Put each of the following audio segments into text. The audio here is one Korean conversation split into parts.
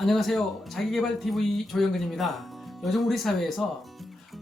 안녕하세요. 자기개발TV 조영근입니다. 요즘 우리 사회에서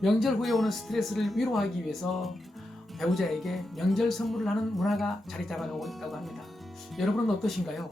명절 후에 오는 스트레스를 위로하기 위해서 배우자에게 명절 선물을 하는 문화가 자리 잡아가고 있다고 합니다. 여러분은 어떠신가요?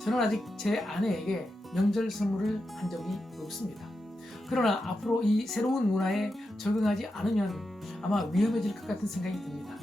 저는 아직 제 아내에게 명절 선물을 한 적이 없습니다. 그러나 앞으로 이 새로운 문화에 적응하지 않으면 아마 위험해질 것 같은 생각이 듭니다.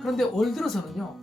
그런데 올 들어서는요,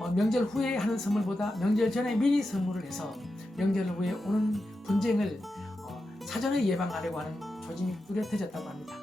어, 명절 후에 하는 선물보다 명절 전에 미리 선물을 해서 명절 후에 오는 분쟁을 어, 사전에 예방하려고 하는 조짐이 뚜렷해졌다고 합니다.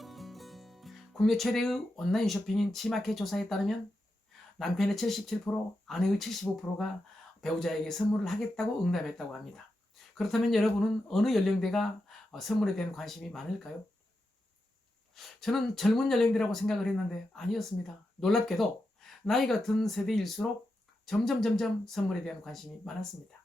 국내 최대의 온라인 쇼핑인 지마켓 조사에 따르면 남편의 77%, 아내의 75%가 배우자에게 선물을 하겠다고 응답했다고 합니다. 그렇다면 여러분은 어느 연령대가 어, 선물에 대한 관심이 많을까요? 저는 젊은 연령대라고 생각을 했는데 아니었습니다. 놀랍게도 나이가 든 세대일수록 점점 점점 선물에 대한 관심이 많았습니다.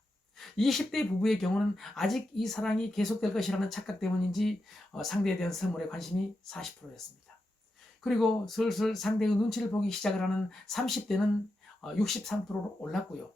20대 부부의 경우는 아직 이 사랑이 계속될 것이라는 착각 때문인지 어, 상대에 대한 선물에 관심이 40%였습니다. 그리고 슬슬 상대의 눈치를 보기 시작을 하는 30대는 63%로 올랐고요.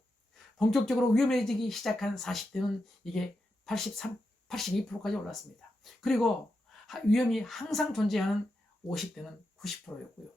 본격적으로 위험해지기 시작한 40대는 이게 83, 82%까지 올랐습니다. 그리고 하- 위험이 항상 존재하는 50대는 90%였고요.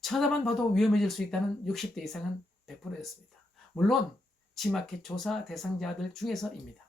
쳐다만 봐도 위험해질 수 있다는 60대 이상은 100%였습니다. 물론 지마켓 조사 대상자들 중에서입니다.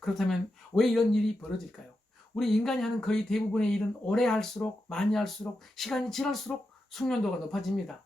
그렇다면 왜 이런 일이 벌어질까요? 우리 인간이 하는 거의 대부분의 일은 오래 할수록 많이 할수록 시간이 지날수록 숙련도가 높아집니다.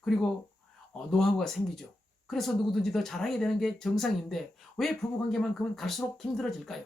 그리고 어, 노하우가 생기죠. 그래서 누구든지 더 잘하게 되는 게 정상인데 왜 부부관계만큼은 갈수록 힘들어질까요?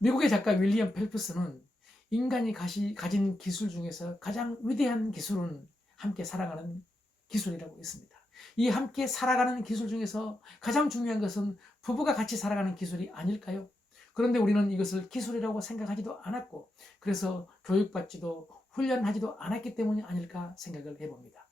미국의 작가 윌리엄 펠프스는 인간이 가시, 가진 기술 중에서 가장 위대한 기술은 함께 살아가는 기술이라고 했습니다. 이 함께 살아가는 기술 중에서 가장 중요한 것은 부부가 같이 살아가는 기술이 아닐까요? 그런데 우리는 이것을 기술이라고 생각하지도 않았고, 그래서 교육받지도 훈련하지도 않았기 때문이 아닐까 생각을 해봅니다.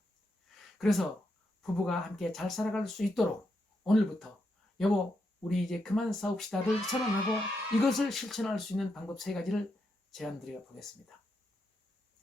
그래서 부부가 함께 잘 살아갈 수 있도록 오늘부터 여보, 우리 이제 그만 싸웁시다를 선언하고 이것을 실천할 수 있는 방법 세 가지를 제안드려 보겠습니다.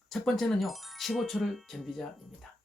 첫 번째는요, 15초를 견디자입니다.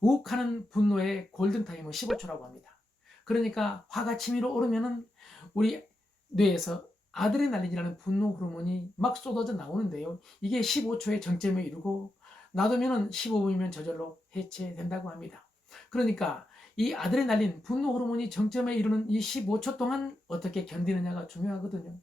욱하는 분노의 골든타임은 15초라고 합니다. 그러니까 화가 치밀어 오르면은 우리 뇌에서 아드레날린이라는 분노 호르몬이 막 쏟아져 나오는데요. 이게 15초의 정점에 이르고 놔두면은 15분이면 저절로 해체된다고 합니다. 그러니까 이 아드레날린 분노 호르몬이 정점에 이르는 이 15초 동안 어떻게 견디느냐가 중요하거든요.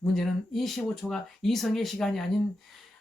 문제는 이 15초가 이성의 시간이 아닌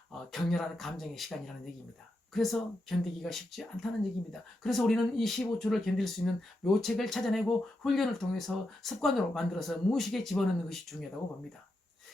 어, 격렬한 감정의 시간이라는 얘기입니다. 그래서 견디기가 쉽지 않다는 얘기입니다. 그래서 우리는 이 15초를 견딜 수 있는 묘책을 찾아내고 훈련을 통해서 습관으로 만들어서 무의식에 집어넣는 것이 중요하다고 봅니다.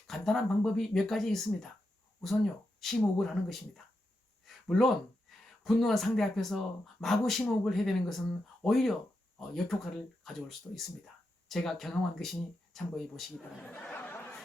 간단한 방법이 몇 가지 있습니다. 우선요, 심호흡을 하는 것입니다. 물론 분노한 상대 앞에서 마구 심호흡을 해야 되는 것은 오히려 어, 역효과를 가져올 수도 있습니다. 제가 경험한 것이니 참고해 보시기 바랍니다.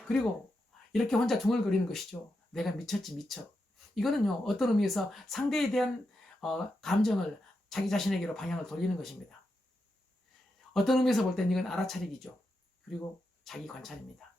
그리고 이렇게 혼자 중얼거리는 것이죠. 내가 미쳤지 미쳐. 이거는요 어떤 의미에서 상대에 대한 어, 감정을 자기 자신에게로 방향을 돌리는 것입니다. 어떤 의미에서 볼 때는 이건 알아차리기죠. 그리고 자기 관찰입니다.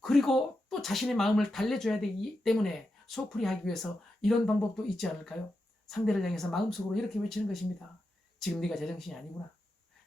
그리고 또 자신의 마음을 달래줘야 되기 때문에 속풀이하기 위해서 이런 방법도 있지 않을까요? 상대를 향해서 마음속으로 이렇게 외치는 것입니다. 지금 네가 제정신이 아니구나.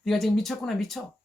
네가 지금 미쳤구나 미쳐.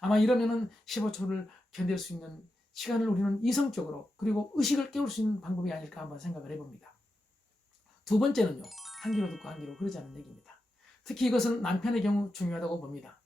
아마 이러면은 15초를 견딜 수 있는 시간을 우리는 이성적으로 그리고 의식을 깨울 수 있는 방법이 아닐까 한번 생각을 해봅니다. 두 번째는요. 한 귀로 듣고 한 귀로 그러자는 얘기입니다. 특히 이것은 남편의 경우 중요하다고 봅니다.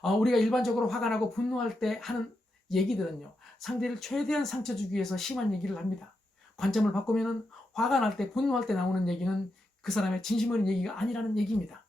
어, 우리가 일반적으로 화가 나고 분노할 때 하는 얘기들은요. 상대를 최대한 상처 주기 위해서 심한 얘기를 합니다. 관점을 바꾸면은 화가 날 때 분노할 때 나오는 얘기는 그 사람의 진심 어린 얘기가 아니라는 얘기입니다.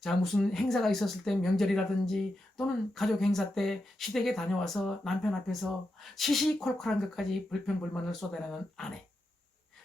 자, 무슨 행사가 있었을 때 명절이라든지 또는 가족 행사 때 시댁에 다녀와서 남편 앞에서 시시콜콜한 것까지 불평불만을 쏟아내는 아내.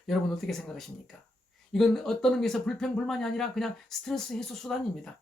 여러분 어떻게 생각하십니까? 이건 어떤 의미에서 불평 불만이 아니라 그냥 스트레스 해소 수단입니다.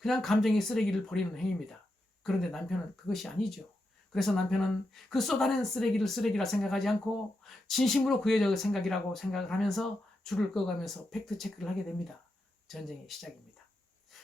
그냥 감정의 쓰레기를 버리는 행위입니다. 그런데 남편은 그것이 아니죠. 그래서 남편은 그 쏟아낸 쓰레기를 쓰레기라 생각하지 않고 진심으로 그 여자의 생각이라고 생각을 하면서 줄을 꺼가면서 팩트 체크를 하게 됩니다. 전쟁의 시작입니다.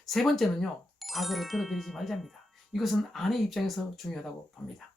세 번째는요, 과거를 끌어들이지 말자입니다. 이것은 아내 입장에서 중요하다고 봅니다.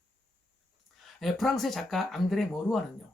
에, 프랑스의 작가 앙드레 모루아는요,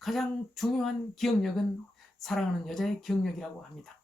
가장 중요한 기억력은 사랑하는 여자의 기억력이라고 합니다.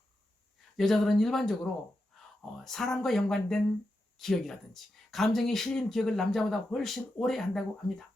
여자들은 일반적으로 어, 사람과 연관된 기억이라든지 감정에 실린 기억을 남자보다 훨씬 오래 한다고 합니다.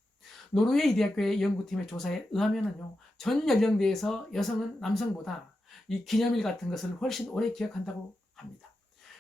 노르웨이 대학교의 연구팀의 조사에 의하면은요, 전 연령대에서 여성은 남성보다 이 기념일 같은 것을 훨씬 오래 기억한다고 합니다.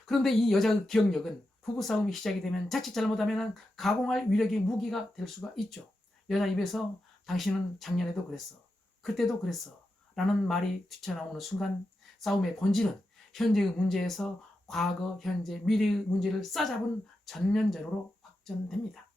그런데 이 여자의 기억력은 부부싸움이 시작이 되면 자칫 잘못하면 가공할 위력의 무기가 될 수가 있죠. 여자 입에서 당신은 작년에도 그랬어. 그때도 그랬어. 라는 말이 튀쳐나오는 순간 싸움의 본질은 현재의 문제에서 과거, 현재, 미래의 문제를 싸잡은 전면전으로 확전됩니다.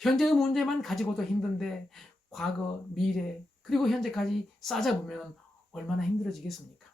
현재의 문제만 가지고도 힘든데 과거, 미래, 그리고 현재까지 싸잡으면 얼마나 힘들어지겠습니까?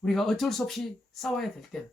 우리가 어쩔 수 없이 싸워야 될 땐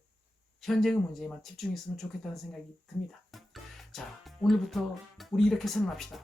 현재의 문제에만 집중했으면 좋겠다는 생각이 듭니다. 자, 오늘부터 우리 이렇게 선언합시다.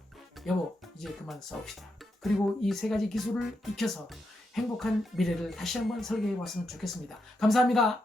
여보, 이제 그만 싸웁시다. 그리고 이 세 가지 기술을 익혀서 행복한 미래를 다시 한번 설계해 봤으면 좋겠습니다. 감사합니다.